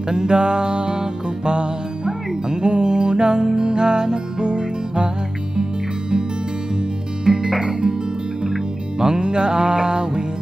Tanda ko pa ang unang hanap buhay. Mga awit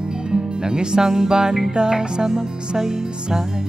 ng isang banda sa magsaysay.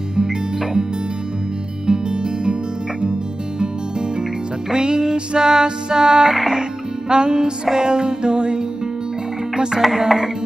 Sa tuwing sasapit ang sweldo'y masaya,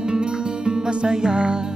masaya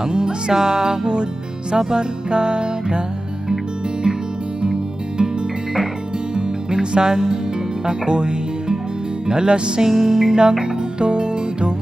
ang sahod sa barkada. Minsan ako'y nalasing ng todo.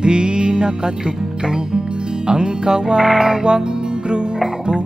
Di nakatugtog ang kawawang grupo.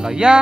Kaya